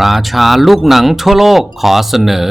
ราชาลูกหนังทั่วโลกขอเสนอ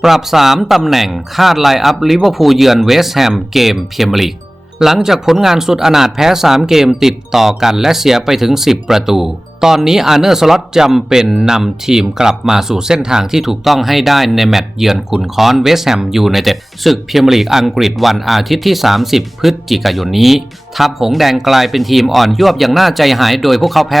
ปรับ 3 ตำแหน่งคาดไลอัพลิเวอร์พูลเยือนเวสต์แฮมเกมเพียมลีก หลังจากผลงานสุดอนาถแพ้ 3 เกมติดต่อกันและเสียไปถึง 10 ประตู ตอนนี้อาร์เนอร์สล็อตจำเป็นนำทีมกลับมาสู่เส้นทางที่ถูกต้องให้ได้ในแมตช์เยือนขุนคอนเวสต์แฮมยูไนเต็ดศึกเพียร์ลีกอังกฤษวันอาทิตย์ที่ 30 พฤศจิกายนนี้ ทัพหงแดงกลายเป็นทีมอ่อนยวบอย่างน่าใจหาย โดยพวกเขาแพ้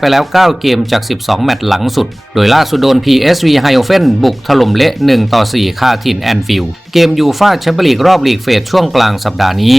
ไปแล้ว 9 เกมจาก 12 แมตช์หลังสุด โดยล่าสุดโดน PSV ไฮโอเฟนบุกถล่มเละ1ต่อ4คาถิ่นแอนฟิลด์เกมยูฟาแชมเปี้ยนลีกรอบลีกเฟสช่วงกลางสัปดาห์นี้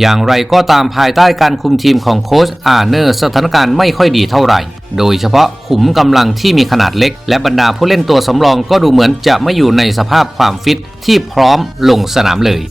อย่างไรก็ตามภายใต้การคุมทีมของโค้ชอาร์เนอร์สถานการณ์ไม่ค่อยดีเท่าไหร่ โดยเฉพาะขุมกำลังที่มีขนาดเล็ก และบรรดาผู้เล่นตัวสำรองก็ดูเหมือนจะไม่อยู่ในสภาพความฟิตที่พร้อมลงสนามเลย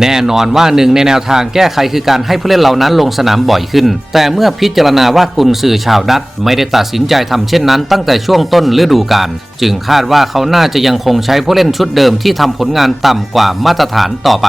แน่นอนว่าหนึ่งในแนวทางแก้ไขคือการให้ผู้เล่นเหล่านั้นลงสนามบ่อยขึ้น แต่เมื่อพิจารณาว่ากุนซือชาวดัตไม่ได้ตัดสินใจทำเช่นนั้น ตั้งแต่ช่วงต้นฤดูกาลจึงคาดว่าเขาน่าจะยังคงใช้ผู้เล่นชุดเดิมที่ทำผลงานต่ำกว่ามาตรฐานต่อไป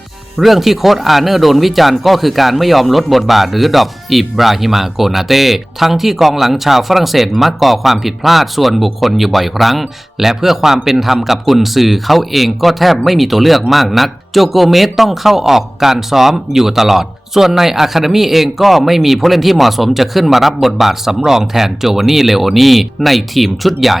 เรื่องที่โค้ชอาร์เนอร์โดนวิจารณ์ก็คือการไม่ยอมลดบทบาทหรือดรอปอิบราฮิมาโกนาเต้ทั้งที่กองหลังชาวฝรั่งเศสมักก่อความผิดพลาดส่วนบุคคลอยู่บ่อยครั้ง และเพื่อความเป็นธรรมกับกุนซือเขาเองก็แทบไม่มีตัวเลือกมากนัก โจโกเมสต้องเข้าออกการซ้อมอยู่ตลอดส่วนในอะคาเดมี่เองก็ไม่มีผู้เล่นที่เหมาะสมจะขึ้นมารับบทบาทสำรองแทนโจวานี่เลโอนีในทีมชุดใหญ่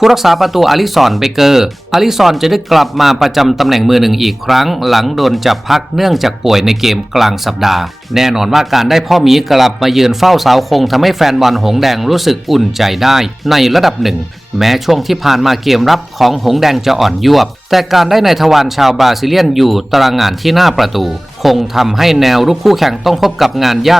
ผู้รักษาประตูอลิซอนเบเกอร์อลิซอนจะได้กลับมาประจำตำแหน่งมือหนึ่งอีกครั้ง หลังโดนจับพักเนื่องจากป่วยในเกมกลางสัปดาห์ แน่นอนว่าการได้พ่อหมีกลับมายืนเฝ้าเสาคงทำให้แฟนบอลหงแดงรู้สึกอุ่นใจได้ในระดับหนึ่ง แม้ช่วงที่ผ่านมาเกมรับของหงแดงจะอ่อนยวบ แต่การได้ในทวารชาวบราซิเลียนอยู่ตารางงานที่หน้าประตู คงทำให้แนวรุกคู่แข่งต้องพบกับงานยา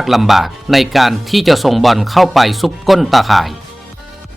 กลำบาก ในการที่จะส่งบอลเข้าไปซุกก้นตาข่าย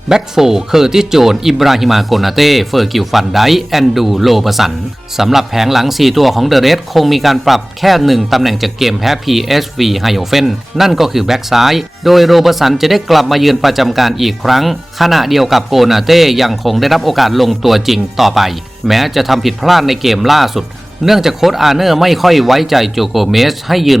แบ็กโฟเคอร์ติโจน อิบราฮิมาโกนาเต้เฟอร์กิลฟันไดแอนดูโลเบสันสำหรับแผงหลัง 4 ตัวของเดอะเรสคงมีการปรับแค่ 1 ตำแหน่งจากเกมแพ้ PSV ไฮโอเฟนนั่นก็คือแบ็กซ้าย โดยโรเบสันจะได้กลับมายืนประจำการอีกครั้ง ขณะเดียวกับโกนาเต้ยังคงได้รับโอกาสลงตัวจริงต่อไป แม้จะทำผิดพลาดในเกมล่าสุด เนื่องจากโค้ชอาร์เนอร์ไม่ค่อยไว้ใจโจโกเมส ให้ยืน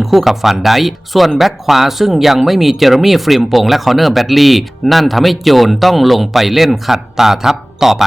คู่กับฟันไดส่วนแบ็คขวาซึ่งยังไม่มีเจอร์มี่ฟริมโปงและคอนเนอร์แบดลีย์นั่นทำให้โจนต้องลงไปเล่นขัดตาทับต่อไป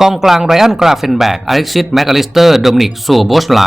กองกลางไรอันกราเฟนแบกอเล็กซิสแมกอลิสเตอร์โดมินิกซูโบสไล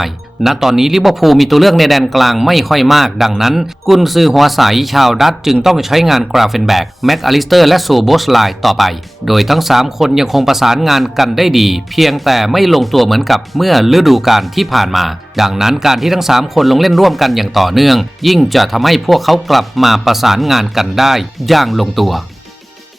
ณตอนนี้ลิเวอร์พูลมีตัวเลือกในแดนกลางไม่ค่อยมาก ดังนั้น กุนซือหัวใสชาวดัตจึงต้องใช้งานกราเฟนแบกแม็กอลิสเตอร์และซูโบสไลต่อไป โดยทั้ง 3 คนยังคงประสานงานกันได้ดี เพียงแต่ไม่ลงตัวเหมือนกับเมื่อฤดูกาลที่ผ่านมา ดังนั้นการที่ทั้ง 3 คนลงเล่นร่วมกันอย่างต่อเนื่อง ยิ่งจะทำให้พวกเขากลับมาประสานงานกันได้อย่างลงตัว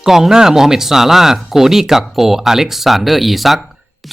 กองหน้าโมฮัมเหม็ดซาลาโกดี้กักโปอเล็กซานเดอร์อีซัก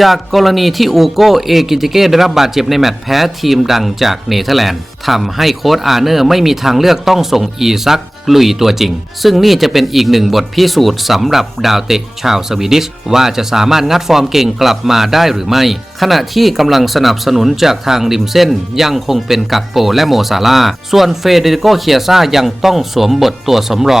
จากกรณีที่อูโกเอกิติเก้ได้รับบาดเจ็บในแมตช์แพ้ทีมดังจากเนเธอร์แลนด์ทำให้โค้ชอาร์เนอร์ไม่มีทางเลือกต้องส่งอีซักลุยตัวจริง ซึ่งนี่จะเป็นอีกหนึ่งบทพิสูจน์สำหรับดาวเตะชาวสวีดิช ว่าจะสามารถงัดฟอร์มเก่งกลับมาได้หรือไม่ ขณะที่กำลังสนับสนุนจากทางริมเส้น ยังคงเป็นกักโปและโมซาลาส่วนเฟเดริโกเคียซ่ายังต้องสวมบทตัวสำรอ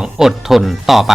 งอดทนต่อไป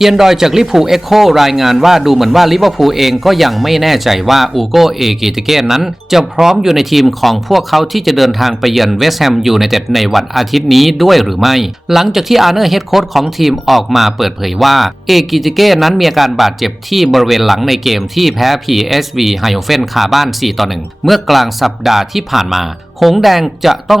เอียนดอยจากลิพูเอ็กโครายงานว่าดูเหมือนว่าลิเวอร์พูลเองก็ยังไม่แน่ใจว่าอูโกเอกิติเกนนั้น จะพร้อมอยู่ในทีมของพวกเขาที่จะเดินทางไปเยือนเวสต์แฮมยูไนเต็ดในวันอาทิตย์นี้ด้วยหรือไม่ หลังจากที่อาร์เนอร์เฮดโค้ชของทีมออกมาเปิดเผยว่าเอกิติเกนนั้นมีอาการบาดเจ็บที่บริเวณหลังในเกมที่แพ้ PSV ไฮโอเฟนคาบ้าน 4 ต่อ 1 เมื่อกลางสัปดาห์ที่ผ่านมา หงแดงจะต้อ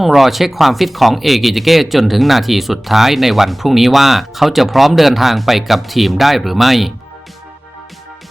งรอเช็คความฟิตของเอกิจิเก้จนถึงนาทีสุดท้ายในวันพรุ่งนี้ว่า เขาจะพร้อมเดินทางไปกับทีมได้หรือไม่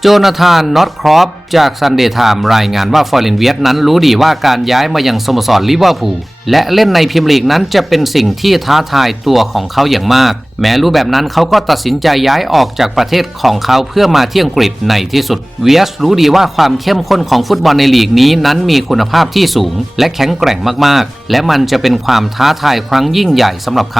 โจนาธานนอตครอปจากซันเดย์ไทม์รายงานว่าฟอร์เรนเวียตนั้นรู้ดีว่าการย้ายมายังสโมสรลิเวอร์พูลและเล่นในพรีเมียร์ลีกนั้นจะเป็นสิ่งที่ท้าทายตัวของเขาอย่างมาก แม้รู้แบบนั้นเขาก็ตัดสินใจย้ายออกจากประเทศของเขาเพื่อมาที่อังกฤษในที่สุด เวียสรู้ดีว่าความเข้มข้นของฟุตบอลในลีกนี้นั้นมีคุณภาพที่สูง และแข็งแกร่งมากๆ และมันจะเป็นความท้าทายครั้งยิ่งใหญ่สำหรับเข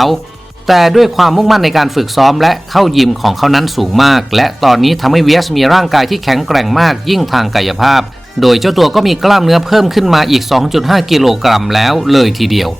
า แต่ด้วยความมุ่งมั่นในการฝึกซ้อมและเข้ายิมของเขานั้นสูงมาก และตอนนี้ทำให้เวียสมีร่างกายที่แข็งแกร่งมากยิ่งทางกายภาพ โดยเจ้าตัวก็มีกล้ามเนื้อเพิ่มขึ้นมาอีก 2.5 กิโลกรัมแล้วเลยทีเดียว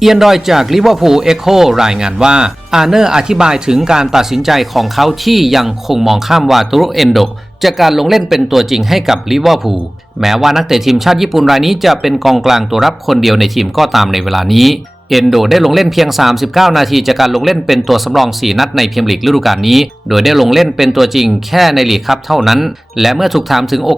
เอียนดอยจากลิเวอร์พูลเอ็กโครายงานว่าอาเนอร์อธิบายถึงการตัดสินใจของเขาที่ยังคงมองข้ามวาตุรุเอนโดจากการลงเล่นเป็นตัวจริงให้กับลิเวอร์พูลแม้ว่านักเตะทีมชาติญี่ปุ่นรายนี้จะเป็นกองกลางตัวรับคนเดียวในทีมก็ตามในเวลานี้ เอนโดได้ลงเล่นเพียง 39 นาทีจากการลงเล่นเป็นตัวสำรอง 4 นัดในพรีเมียร์ลีกฤดูกาลนี้ โดยได้ลงเล่นเป็นตัวจริงแค่ในลีกคัพเท่านั้น และเมื่อถูกถามถึงโอ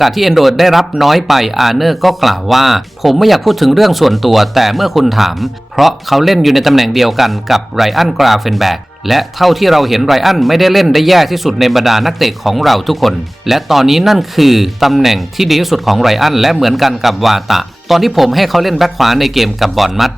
กาสที่เอนโดได้รับน้อยไปอาร์เนอร์ก็กล่าวว่า ผมไม่อยากพูดถึงเรื่องส่วนตัว แต่เมื่อคุณถาม เพราะเขาเล่นอยู่ในตำแหน่งเดียวกันกับไรอันกราเฟนแบกและเท่าที่เราเห็นไรอันไม่ได้เล่นได้แย่ที่สุดในบรรดานักเตะของเราทุกคน และตอนนี้นั่นคือตำแหน่งที่ดีที่สุดของไรอันและเหมือนกันกับวาตะ ตอนที่ผมให้เขาเล่นแบ็คขวาในเกมกับบอลมัด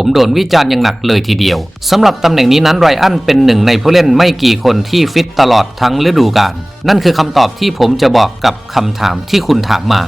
ผมโดนวิจารณ์อย่างหนักเลยทีเดียวสำหรับตำแหน่งนี้นั้นไรอันเป็นหนึ่งในผู้เล่นไม่กี่คนที่ฟิตตลอดทั้งฤดูกาลนั่นคือคำตอบที่ผมจะบอกกับคำถามที่คุณถามมา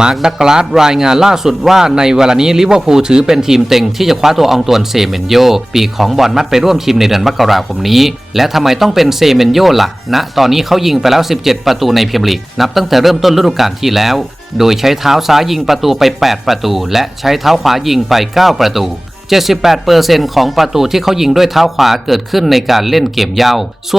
มาร์คดักลาสรายงานล่าสุดว่าในเวลานี้ลิเวอร์พูลถือเป็นทีมเต็งที่จะคว้าตัวองตวนเซเมนโย ปีของบอลมัดไปร่วมทีมในเดือนมกราคมนี้ และทำไมต้องเป็นเซเมนโยล่ะณนะตอนนี้เขายิงไปแล้ว 17 ประตูในพรีเมียร์ลีก นับตั้งแต่เริ่มต้นฤดูกาลที่แล้ว โดยใช้เท้าซ้ายยิงประตูไป 8 ประตู และใช้เท้าขวายิงไป 9 ประตู 78%ของประตูที่เขายิงด้วยเท้าขวาเกิดขึ้นในการเล่นเกมเย้า ส่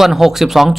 วน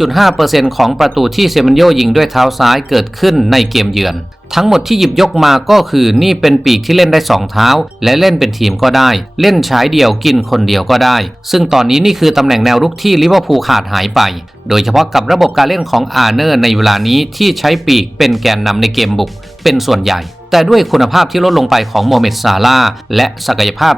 62.5%ของประตูที่เซมันโยยิงด้วยเท้าซ้ายเกิดขึ้นในเกมเยือน ทั้งหมดที่หยิบยกมาก็คือนี่เป็นปีกที่เล่นได้ 2 เท้า และเล่นเป็นทีมก็ได้ เล่นฉายเดียวกินคนเดียวก็ได้ ซึ่งตอนนี้นี่คือตำแหน่งแนวรุกที่ลิเวอร์พูลขาดหายไป โดยเฉพาะกับระบบการเล่นของอาร์เนอร์ในเวลานี้ที่ใช้ปีกเป็นแกนนำในเกมบุกเป็นส่วนใหญ่ แต่ด้วยคุณภาพที่ลดลงไปของโมเมดซาลาและศักยภาพ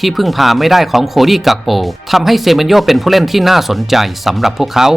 ที่พึ่งพาไม่ได้ของโคดี้กักโปทำให้เซเมนโยเป็นผู้เล่นที่น่าสนใจสำหรับพวกเขา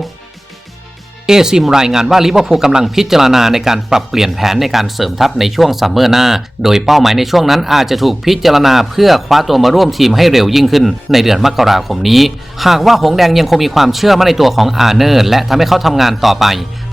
เอซิมรายงานว่าลิเวอร์พูลกำลังพิจารณาในการปรับเปลี่ยนแผนในการเสริมทัพในช่วงซัมเมอร์หน้า โดยเป้าหมายในช่วงนั้นอาจจะถูกพิจารณาเพื่อคว้าตัวมาร่วมทีมให้เร็วยิ่งขึ้นในเดือนมกราคมนี้ หากว่าหงแดงยังคงมีความเชื่อมั่นในตัวของอาร์เนอร์และทำให้เขาทำงานต่อไป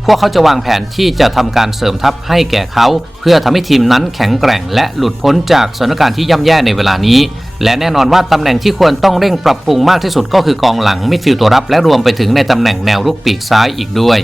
พวกเขาจะวางแผนที่จะทำการเสริมทัพให้แก่เขา เพื่อทำให้ทีมนั้นแข็งแกร่ง และหลุดพ้นจากสถานการณ์ที่ย่ำแย่ในเวลานี้ และแน่นอนว่าตำแหน่งที่ควรต้องเร่งปรับปรุงมากที่สุดก็คือกองหลังมิดฟิลด์ตัวรับและรวมไปถึงในตำแหน่งแนวรุกปีกซ้ายอีกด้วย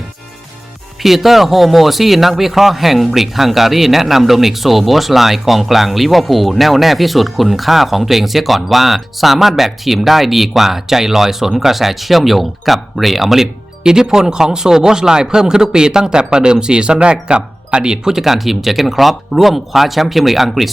พีเตอร์โฮโมซีนักวิเคราะห์แห่งบริกฮังการีแนะนำโดมินิกโซโบสไลกองกลางลิเวอร์พูลแน่วแน่พิสูจน์คุณค่าของตัวเองเสียก่อนว่า สามารถแบกทีมได้ดีกว่าใจลอยสนกระแสเชื่อมโยงกับเรอัลมาดริด อิทธิพลของโซโบสไลเพิ่มขึ้นทุกปีตั้งแต่ประเดิมซีซั่นแรกกับอดีตผู้จัดการทีมเจเกนครอปร่วมคว้าแชมป์พรีเมียร์ลีกอังกฤษ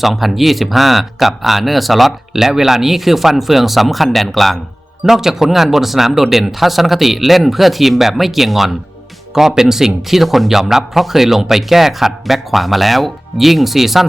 2025 กับอาร์เนอร์สล็อตและเวลานี้คือฟันเฟืองสำคัญแดนกลาง นอกจากผลงานบนสนามโดดเด่นทัศนคติเล่นเพื่อทีมแบบไม่เกี่ยงงอน ก็เป็นสิ่งที่ทุกคนยอมรับเพราะเคยลงไปแก้ขัดแบ็คขวามาแล้ว ยิ่งซีซั่น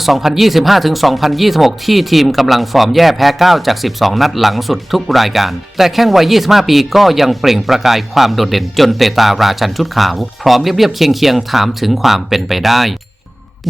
2025-2026 ที่ทีมกำลังฟอร์มแย่แพ้ 9 จาก 12 นัดหลังสุดทุกรายการ แต่แข้งวัย 25 ปีก็ยังเปล่งประกายความโดดเด่นจนเตตาราชันชุดขาว พร้อมเรียบเรียบเคียงเคียงถามถึงความเป็นไปได้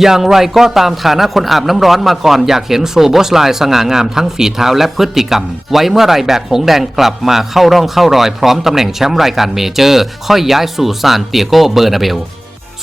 อย่างไรก็ตามฐานะคนอาบน้ำร้อนมาก่อนอยากเห็นโซโบสไลสง่างามทั้งฝีเท้าและพฤติกรรม ไว้เมื่อไรแบกหงแดงกลับมาเข้าร่องเข้ารอยพร้อมตำแหน่งแชมป์รายการเมเจอร์ ค่อยย้ายสู่ซานเตียโกเบอร์นาเบล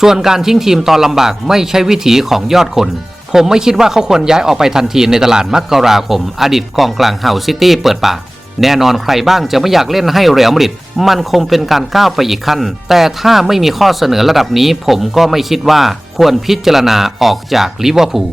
ส่วนการทิ้งทีมตอนลำบากไม่ใช่วิถีของยอดคน ผมไม่คิดว่าเขาควรย้ายออกไปทันทีในตลาดมกราคม อดีตกองกลางเฮาซิตี้เปิดปากแน่นอนใครบ้างจะไม่อยากเล่นให้เรอัลมาดริดมันคงเป็นการก้าวไปอีกขั้น แต่ถ้าไม่มีข้อเสนอระดับนี้ผมก็ไม่คิดว่า ควรพิจารณาออกจากลิเวอร์พูล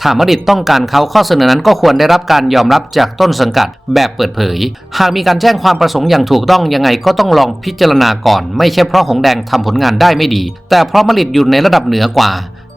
ถ้ามาดริดต้องการเขาข้อเสนอนั้นก็ควรได้รับการยอมรับจากต้นสังกัดแบบเปิดเผย หากมีการแจ้งความประสงค์อย่างถูกต้องยังไงก็ต้องลองพิจารณาก่อน ไม่ใช่เพราะหงแดงทำผลงานได้ไม่ดี แต่เพราะมาดริดอยู่ในระดับเหนือกว่า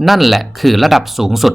นั่นแหละคือระดับสูงสุด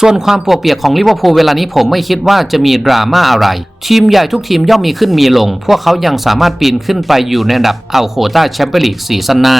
ส่วนความปวกเปียกของลิเวอร์พูลเวลานี้ผมไม่คิดว่าจะมีดราม่าอะไร ทีมใหญ่ทุกทีมย่อมมีขึ้นมีลง พวกเขายังสามารถปีนขึ้นไปอยู่ในระดับเอาโคต้าแชมเปี้ยนลีกซีซั่นหน้า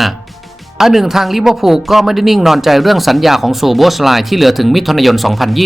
อันหนึ่งทางลิเวอร์พูลก็ไม่ได้นิ่งนอนใจเรื่องสัญญาของโซโบสไลที่เหลือถึงมิถุนายน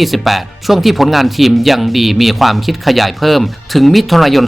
2028 ช่วงที่ผลงานทีมยังดีมีความคิดขยายเพิ่ม ถึงมิถุนายน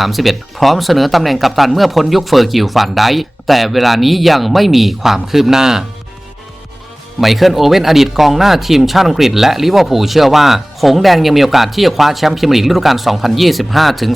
2031 พร้อมเสนอตำแหน่งกัปตันเมื่อพ้นยุคเฟอร์กิลฟันไดค์แต่เวลานี้ยังไม่มีความคืบหน้าไมเคิลโอเว่นอดีตกองหน้าทีมชาติอังกฤษและลิเวอร์พูลเชื่อว่า หงแดงยังมีโอกาสที่จะคว้าแชมป์พรีเมียร์ลีกฤดูกาล 2025 ถึง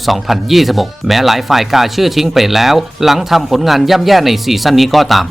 2026 แม้หลายฝ่ายกาชื่อทิ้งไปแล้ว หลังทำผลงานย่ำแย่ในซีซั่นนี้ก็ตาม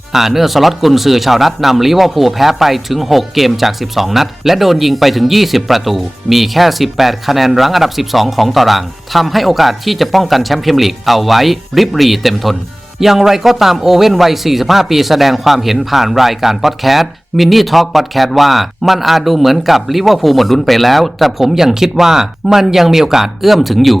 เนอร์สล็อตกุนซือชาวรัฐนำลิเวอร์พูลแพ้ไปถึง 6 เกมจาก 12 นัด และโดนยิงไปถึง 20 ประตู มีแค่ 18 คะแนนรั้งอันดับ 12 ของตารางทำให้โอกาสที่จะป้องกันแชมป์พรีเมียร์ลีกเอาไว้ริบรีเต็มทนอย่างไรก็ตามโอเว่นวัย 45 ปีแสดงความเห็นผ่านรายการพอดแคสต์มินนี่ทอล์กพอดแคสต์ว่า มันอาจดูเหมือนกับลิเวอร์พูลหมดลุ้นไปแล้ว แต่ผมยังคิดว่ามันยังมีโอกาสเอื้อมถึงอยู่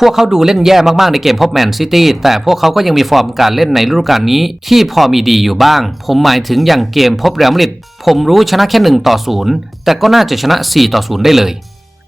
พวกเขาดูเล่นแย่มากๆในเกมพบแมนซิตี้แต่พวกเขาก็ยังมีฟอร์มการเล่นในฤดูกาลนี้ ที่พอมีดีอยู่บ้าง ผมหมายถึงอย่างเกมพบเรอัลมาดริดผมรู้ชนะแค่1ต่อ0แต่ก็น่าจะชนะ 4 ต่อ 0 ได้เลย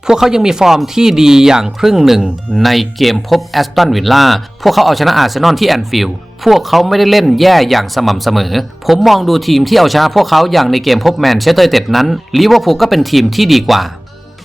พวกเขายังมีฟอร์มที่ดีอย่างครึ่งหนึ่งในเกมพบแอสตันวิลล่าพวกเขาเอาชนะอาร์เซนอลที่แอนฟิลด์พวกเขาไม่ได้เล่นแย่อย่างสม่ำเสมอ ผมมองดูทีมที่เอาชนะพวกเขาอย่างในเกมพบแมนเชสเตอร์เต็ดนั้นลิเวอร์พูลก็เป็นทีมที่ดีกว่า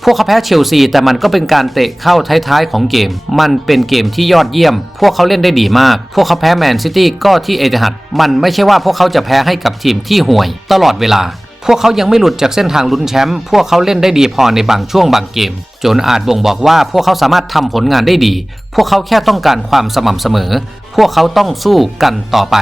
พวกเขาแพ้เชลซีแต่มันก็เป็นการเตะเข้าท้ายๆของเกม มันเป็นเกมที่ยอดเยี่ยม พวกเขาเล่นได้ดีมาก พวกเขาแพ้แมนซิตี้ก็ที่เอติฮัดมันไม่ใช่ว่าพวกเขาจะแพ้ให้กับทีมที่ห่วย ตลอดเวลา พวกเขายังไม่หลุดจากเส้นทางลุ้นแชมป์พวกเขาเล่นได้ดีพอในบางช่วงบางเกม จนอาจบ่งบอกว่าพวกเขาสามารถทำผลงานได้ดี พวกเขาแค่ต้องการความสม่ำเสมอ พวกเขาต้องสู้กันต่อไป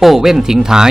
โอเว่นทิ้งท้าย